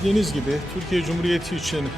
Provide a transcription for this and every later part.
Bildiğiniz gibi Türkiye Cumhuriyeti için e,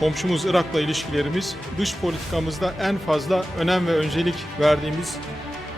komşumuz Irak'la ilişkilerimiz dış politikamızda en fazla önem ve öncelik verdiğimiz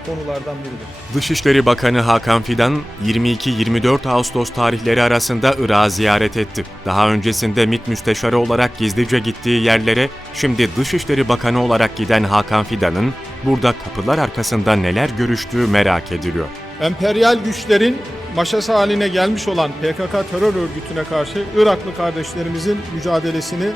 konulardan biridir. Dışişleri Bakanı Hakan Fidan 22-24 Ağustos tarihleri arasında Irak'ı ziyaret etti. Daha öncesinde MİT müsteşarı olarak gizlice gittiği yerlere şimdi Dışişleri Bakanı olarak giden Hakan Fidan'ın burada kapılar arkasında neler görüştüğü merak ediliyor. Emperyal güçlerin maşası haline gelmiş olan PKK terör örgütüne karşı Iraklı kardeşlerimizin mücadelesini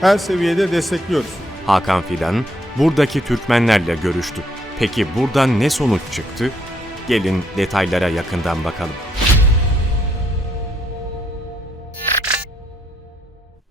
her seviyede destekliyoruz. Hakan Fidan buradaki Türkmenlerle görüştü. Peki buradan ne sonuç çıktı? Gelin detaylara yakından bakalım.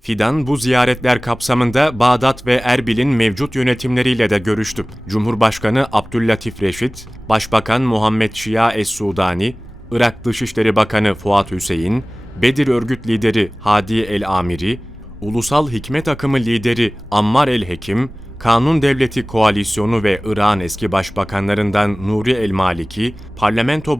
Fidan bu ziyaretler kapsamında Bağdat ve Erbil'in mevcut yönetimleriyle de görüştü. Cumhurbaşkanı Abdüllatif Reşit, Başbakan Muhammed Şia Es-Sudani, Irak Dışişleri Bakanı Fuat Hüseyin, Bedir örgüt lideri Hadi El-Amiri, Ulusal Hikmet Akımı lideri Ammar El-Hekim, Kanun Devleti Koalisyonu ve Irak'ın eski başbakanlarından Nuri El-Maliki, Parlamento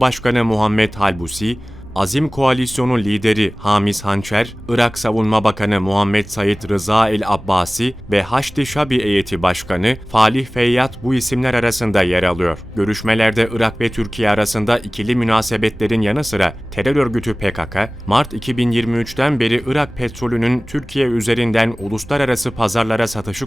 Başkanı Muhammed Halbusi, Azim Koalisyonu lideri Hamiz Hançer, Irak Savunma Bakanı Muhammed Said Rıza el-Abbasi ve Haçlı Şabi Heyeti Başkanı Falih Feyyat bu isimler arasında yer alıyor. Görüşmelerde Irak ve Türkiye arasında ikili münasebetlerin yanı sıra terör örgütü PKK, Mart 2023'ten beri Irak petrolünün Türkiye üzerinden uluslararası pazarlara satışı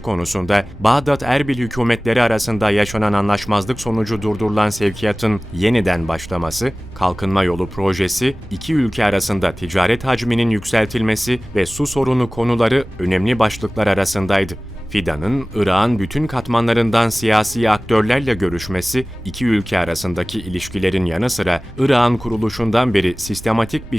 konusunda Bağdat-Erbil hükümetleri arasında yaşanan anlaşmazlık sonucu durdurulan sevkiyatın yeniden başlaması, kalkınma yolu projesi, iki ülke arasında ticaret hacminin yükseltilmesi ve su sorunu konuları önemli başlıklar arasındaydı. Fidan'ın Irak'ın bütün katmanlarından siyasi aktörlerle görüşmesi, iki ülke arasındaki ilişkilerin yanı sıra Irak'ın kuruluşundan beri sistematik bir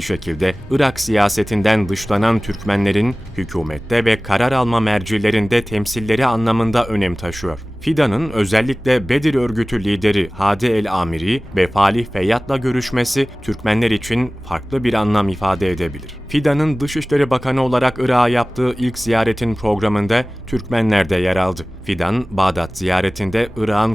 şekilde Irak siyasetinden dışlanan Türkmenlerin hükümette ve karar alma mercilerinde temsilleri anlamında önem taşıyor. Fidan'ın özellikle Bedir örgütü lideri Hadi el-Amiri ve Falih Feyyat'la görüşmesi Türkmenler için farklı bir anlam ifade edebilir. Fidan'ın Dışişleri Bakanı olarak Irak'a yaptığı ilk ziyaretin programında Türkmenler de yer aldı. Fidan, Bağdat ziyaretinde Irak'ın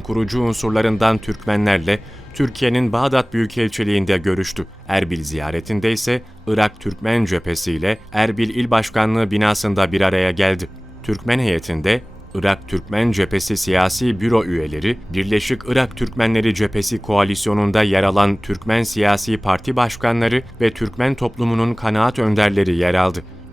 kurucu unsurlarından Türkmenlerle Türkiye'nin Bağdat Büyükelçiliğinde görüştü. Erbil ziyaretinde ise Irak Türkmen Cephesi ile Erbil İl Başkanlığı binasında bir araya geldi. Türkmen heyetinde Irak Türkmen Cephesi Siyasi Büro üyeleri, Birleşik Irak Türkmenleri Cephesi koalisyonunda yer alan Türkmen siyasi parti başkanları ve Türkmen toplumunun kanaat önderleri yer aldı.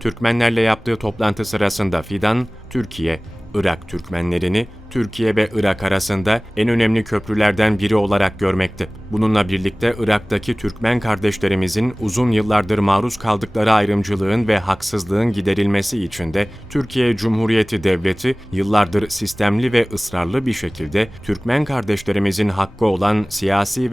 Türkmenlerle yaptığı toplantı sırasında Fidan, Türkiye, Irak Türkmenlerini Türkiye ve Irak arasında en önemli köprülerden biri olarak görmekte. Bununla birlikte Irak'taki Türkmen kardeşlerimizin uzun yıllardır maruz kaldıkları ayrımcılığın ve haksızlığın giderilmesi için de Türkiye Cumhuriyeti Devleti yıllardır sistemli ve ısrarlı bir şekilde Türkmen kardeşlerimizin hakkı olan siyasi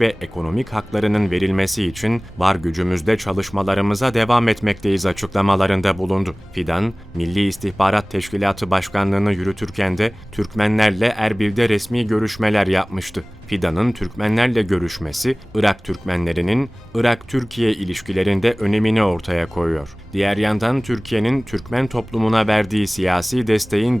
ve ekonomik haklarının verilmesi için var gücümüzde çalışmalarımıza devam etmekteyiz açıklamalarında bulundu. Fidan, Milli İstihbarat Teşkilatı Başkanlığını yürütürken de Türkmenler Türkmenlerle Erbil'de resmi görüşmeler yapmıştı. Fidan'ın Türkmenlerle görüşmesi, Irak Türkmenlerinin Irak-Türkiye ilişkilerinde önemini ortaya koyuyor. Diğer yandan Türkiye'nin Türkmen toplumuna verdiği siyasi desteğin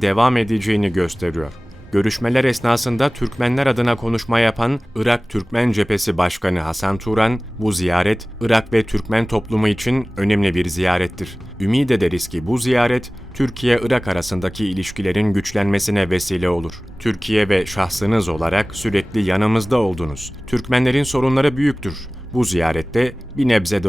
devam edeceğini gösteriyor. Görüşmeler esnasında Türkmenler adına konuşma yapan Irak Türkmen Cephesi Başkanı Hasan Turan, bu ziyaret Irak ve Türkmen toplumu için önemli bir ziyarettir. Ümid ederiz ki bu ziyaret Türkiye-Irak arasındaki ilişkilerin güçlenmesine vesile olur. Türkiye ve şahsınız olarak sürekli yanımızda oldunuz. Türkmenlerin sorunları büyüktür. Bu ziyarette bir nebze de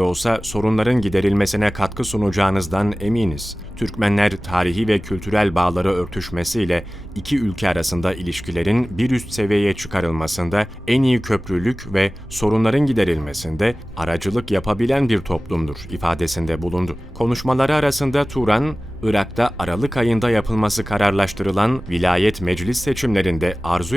olsa sorunların giderilmesine katkı sunacağınızdan eminiz. Türkmenler tarihi ve kültürel bağları örtüşmesiyle iki ülke arasında ilişkilerin bir üst seviyeye çıkarılmasında en iyi köprülük ve sorunların giderilmesinde aracılık yapabilen bir toplumdur ifadesinde bulundu. Konuşmaları arasında Turan, Irak'ta Aralık ayında yapılması kararlaştırılan vilayet meclis seçimlerinde arzu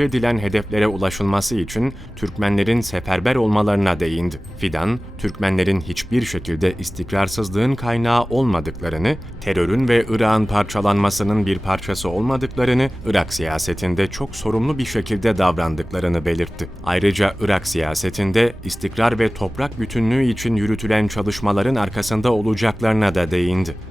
edilen hedeflere ulaşılması için Türkmenlerin seferber olmalarına değindi. Fidan, Türkmenlerin hiçbir şekilde istikrarsızlığın kaynağı olmadıklarını, terörün ve Irak'ın parçalanmasının bir parçası olmadıklarını, Irak siyasetinde çok sorumlu bir şekilde davrandıklarını belirtti. Ayrıca Irak siyasetinde istikrar ve toprak bütünlüğü için yürütülen çalışmaların arkasında olacaklarına da değindi.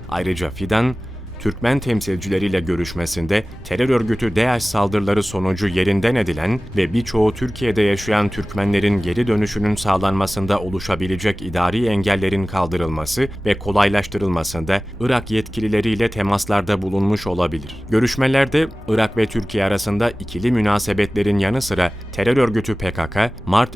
Ayrıca Fidan, Türkmen temsilcileriyle görüşmesinde terör örgütü DAEŞ saldırıları sonucu yerinden edilen ve birçoğu Türkiye'de yaşayan Türkmenlerin geri dönüşünün sağlanmasında oluşabilecek idari engellerin kaldırılması ve kolaylaştırılmasında Irak yetkilileriyle temaslarda bulunmuş olabilir. Görüşmelerde Irak ve Türkiye arasında ikili münasebetlerin yanı sıra terör örgütü PKK, Mart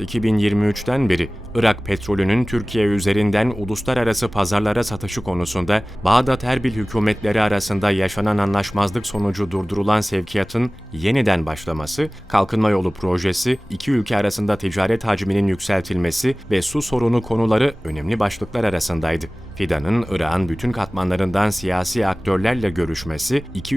2023'ten beri Irak petrolünün Türkiye üzerinden uluslararası pazarlara satışı konusunda Bağdat Erbil hükümetleri arasında yaşanan anlaşmazlık sonucu durdurulan sevkiyatın yeniden başlaması, Kalkınma Yolu projesi, iki ülke arasında ticaret hacminin yükseltilmesi ve su sorunu konuları önemli başlıklar arasındaydı. Fidan'ın Irak'ın bütün katmanlarından siyasi aktörlerle görüşmesi, iki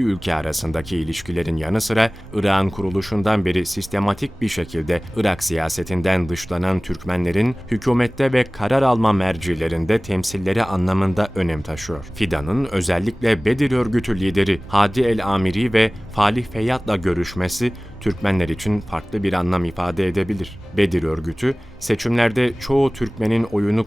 ülke arasındaki ilişkilerin yanı sıra Irak'ın kuruluşundan beri sistematik bir şekilde Irak siyasetinden dışlanan Türkmenlerin hükümette ve karar alma mercilerinde temsilleri anlamında önem taşıyor. Fidan'ın özellikle Bedir örgütü lideri Hadi el-Amiri ve Falih Feyyad'la görüşmesi Türkmenler için farklı bir anlam ifade edebilir. Bedir örgütü, seçimlerde çoğu Türkmenin oyunu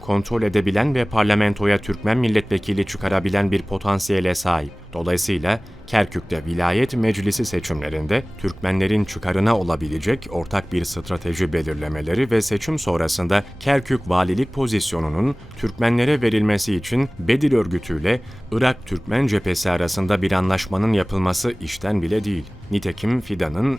kontrol edebilen ve parlamentoya Türkmen milletvekili çıkarabilen bir potansiyele sahip. Dolayısıyla Kerkük'te vilayet meclisi seçimlerinde Türkmenlerin çıkarına olabilecek ortak bir strateji belirlemeleri ve seçim sonrasında Kerkük valilik pozisyonunun Türkmenlere verilmesi için Bedir örgütüyle Irak Türkmen cephesi arasında bir anlaşmanın yapılması işten bile değil. Nitekim Fidan'ın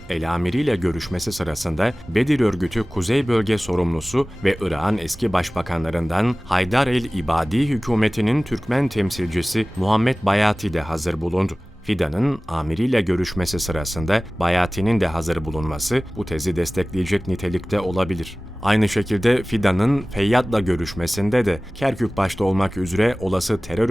El Amiri ile görüşmesi sırasında Bedir örgütü Kuzey Bölge sorumlusu ve Irak'ın eski başbakanlarından Haydar el-İbadi hükümetinin Türkmen temsilcisi Muhammed Bayati de hazır bulundu. Fidan'ın amiriyle görüşmesi sırasında Bayati'nin de hazır bulunması bu tezi destekleyecek nitelikte olabilir. Aynı şekilde Fidan'ın Feyyad'la görüşmesinde de Kerkük başta olmak üzere olası terör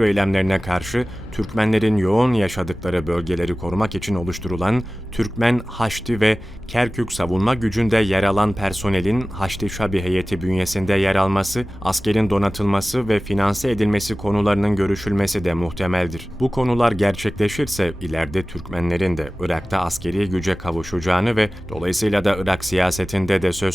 eylemlerine karşı Türkmenlerin yoğun yaşadıkları bölgeleri korumak için oluşturulan Türkmen Haçlı ve Kerkük savunma gücünde yer alan personelin Haçlı Şabi heyeti bünyesinde yer alması, askerin donatılması ve finanse edilmesi konularının görüşülmesi de muhtemeldir. Bu konular gerçekleşirse ileride Türkmenlerin de Irak'ta askeri güce kavuşacağını ve dolayısıyla da Irak siyasetinde de söz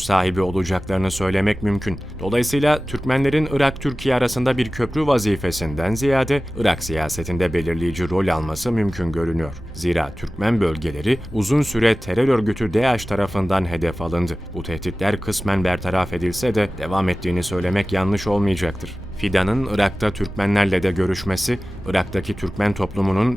sahibi olacaklarını söylemek mümkün. Dolayısıyla Türkmenlerin Irak-Türkiye arasında bir köprü vazifesinden ziyade Irak siyasetinde belirleyici rol alması mümkün görünüyor. Zira Türkmen bölgeleri uzun süre terör örgütü DAEŞ tarafından hedef alındı. Bu tehditler kısmen bertaraf edilse de devam ettiğini söylemek yanlış olmayacaktır. Fidan'ın Irak'ta Türkmenlerle de görüşmesi, Irak'taki Türkmen toplumunun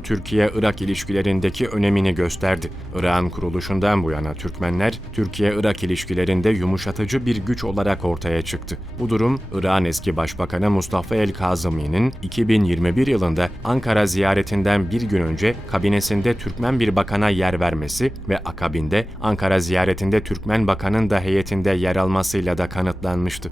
Türkiye-Irak ilişkilerindeki önemini gösterdi. Irak'ın kuruluşundan bu yana Türkmenler, Türkiye-Irak ilişkilerinde yumuşatıcı bir güç olarak ortaya çıktı. Bu durum, Irak'ın eski başbakanı Mustafa el-Kazımi'nin 2021 yılında Ankara ziyaretinden bir gün önce kabinesinde Türkmen bir bakana yer vermesi ve akabinde Ankara ziyaretinde Türkmen bakanın da heyetinde yer almasıyla da kanıtlanmıştı.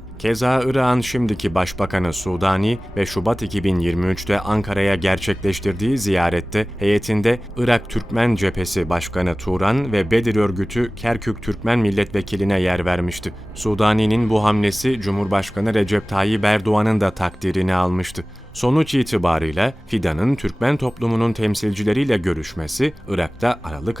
Keza Irak'ın şimdiki başbakanı Sudani ve Şubat 2023'te Ankara'ya gerçekleştirdiği ziyarette heyetinde Irak Türkmen Cephesi Başkanı Turan ve Bedir örgütü Kerkük Türkmen milletvekiline yer vermişti. Sudani'nin bu hamlesi Cumhurbaşkanı Recep Tayyip Erdoğan'ın da takdirini almıştı. Sonuç itibarıyla Fidan'ın Türkmen toplumunun temsilcileriyle görüşmesi, Irak'ta Aralık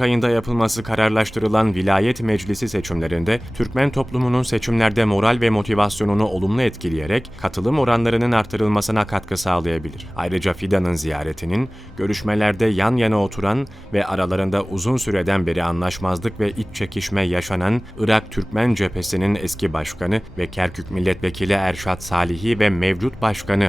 ayında yapılması kararlaştırılan vilayet meclisi seçimlerinde Türkmen toplumunun seçimlerde moral ve motivasyonunu olumlu etkileyerek katılım oranlarının artırılmasına katkı sağlayabilir. Ayrıca Fidan'ın ziyaretinin görüşmelerde yan yana oturan ve aralarında uzun süreden beri anlaşmazlık ve iç çekişme yaşanan Irak Türkmen cephesinin eski başkanı ve Kerkük milletvekili Erşat Salihi ve mevcut başkanı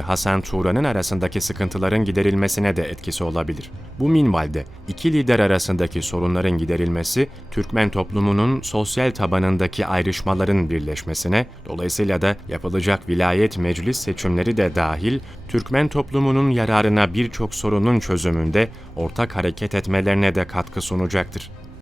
Hasan Turan'ın arasındaki sıkıntıların giderilmesine de etkisi olabilir. Bu minvalde iki lider arasındaki sorunların giderilmesi, Türkmen toplumunun sosyal tabanındaki ayrışmaların birleşmesine, dolayısıyla da yapılacak vilayet meclis seçimleri de dahil, Türkmen toplumunun yararına birçok sorunun çözümünde ortak hareket etmelerine de katkı sunacaktır.